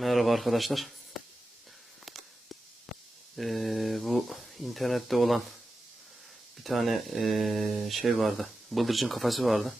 Merhaba arkadaşlar. Ee, bu internette olan bir tane ee, şey vardı. Bıldırcın kafası vardı.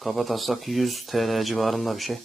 Kaba taslak 100 TL civarında bir şey.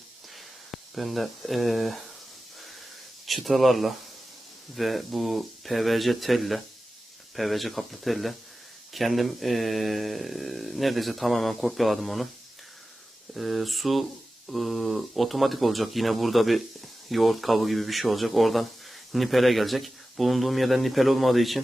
Ben de ee, çıtalarla ve bu PVC telle PVC kaplı telle kendim ee, neredeyse tamamen kopyaladım onu. Ee, su e, otomatik olacak. Yine burada bir yoğurt kabı gibi bir şey olacak. Oradan nipele gelecek. Bulunduğum yerden nipel olmadığı için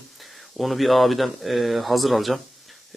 onu bir abiden e, hazır alacağım.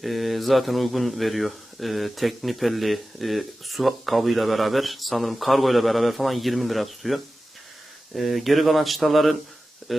E, zaten uygun veriyor. E, tek nipelli e, su kabıyla beraber sanırım kargo ile beraber falan 20 lira tutuyor. E, geri kalan çıtaların e,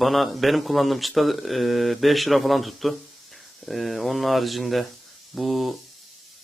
bana benim kullandığım çıta e, 5 lira falan tuttu. E, onun haricinde bu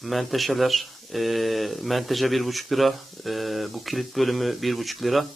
menteşeler e, menteşe bir buçuk lira e, bu kilit bölümü bir buçuk lira.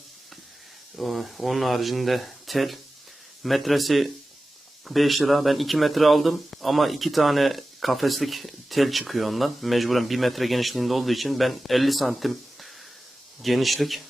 Onun haricinde tel. Metresi 5 lira. Ben 2 metre aldım ama 2 tane kafeslik tel çıkıyor ondan. Mecburen 1 metre genişliğinde olduğu için ben 50 santim genişlik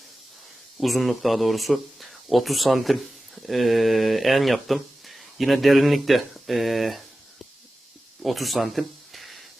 uzunluk daha doğrusu 30 santim e, en yaptım. Yine derinlikte e, 30 santim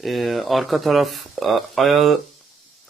ee, arka taraf a- ayağı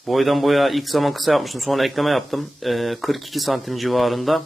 boydan boya ilk zaman kısa yapmıştım. Sonra ekleme yaptım. Ee, 42 santim civarında.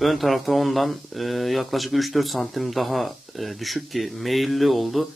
Ön tarafta ondan e, yaklaşık 3-4 santim daha e, düşük ki meyilli oldu.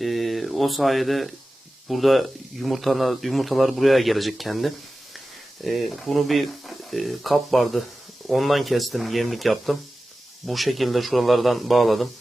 E, o sayede burada yumurtalar, yumurtalar buraya gelecek kendi. E, bunu bir e, kap vardı. Ondan kestim, yemlik yaptım. Bu şekilde şuralardan bağladım.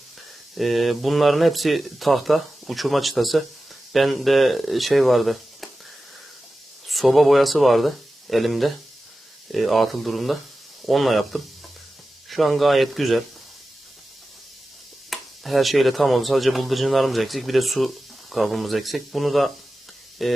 E, bunların hepsi tahta, uçurma çıtası. Ben de şey vardı. Soba boyası vardı elimde. E, atıl durumda. Onunla yaptım. Şu an gayet güzel. Her şeyle tam oldu. Sadece bıldırcınlarımız eksik. Bir de su kabımız eksik. Bunu da e,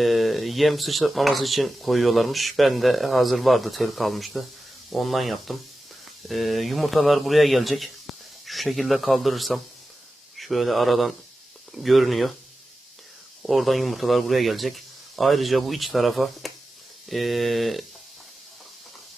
yem sıçratmaması için koyuyorlarmış. Ben de hazır vardı. Tel kalmıştı. Ondan yaptım. E, yumurtalar buraya gelecek. Şu şekilde kaldırırsam şöyle aradan görünüyor. Oradan yumurtalar buraya gelecek. Ayrıca bu iç tarafa eee,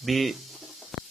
bir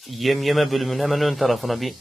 yem yeme bölümünün hemen ön tarafına bir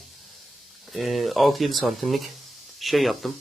eee, 6-7 santimlik şey yaptım.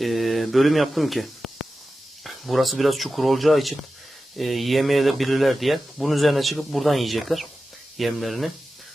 Eee, bölüm yaptım ki burası biraz çukur olacağı için eee yemeyebilirler diye. Bunun üzerine çıkıp buradan yiyecekler yemlerini.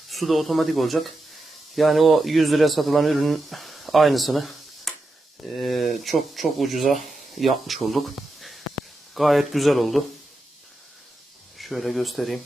Su da otomatik olacak. Yani o 100 liraya satılan ürünün aynısını eee, çok çok ucuza yapmış olduk. Gayet güzel oldu. Şöyle göstereyim.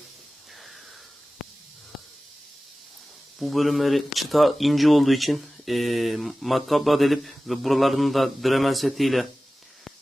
Bu bölümleri çıta ince olduğu için e, matkapla delip ve buralarını da Dremel setiyle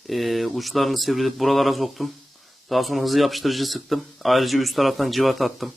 e, uçlarını sivrilip buralara soktum. Daha sonra hızlı yapıştırıcı sıktım. Ayrıca üst taraftan civat attım.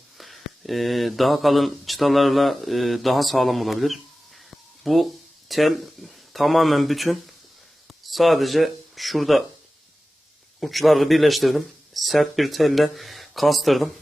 E, daha kalın çıtalarla e, daha sağlam olabilir. Bu tel tamamen bütün Sadece şurada uçlarını birleştirdim. Sert bir telle kastırdım.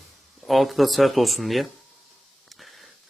Altı da sert olsun diye.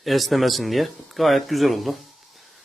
Esnemesin diye. Gayet güzel oldu.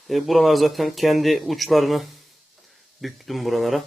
E, buralar zaten kendi uçlarını büktüm buralara.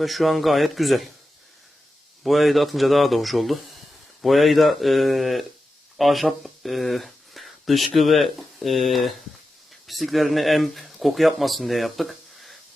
Ve şu an gayet güzel. Boyayı da atınca daha da hoş oldu. Boyayı da e, ahşap e, dışkı ve e, pisliklerini em koku yapmasın diye yaptık.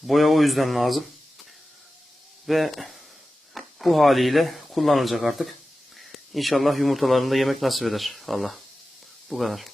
Boya o yüzden lazım. Ve bu haliyle kullanılacak artık. İnşallah yumurtalarını da yemek nasip eder. Allah. Bu kadar.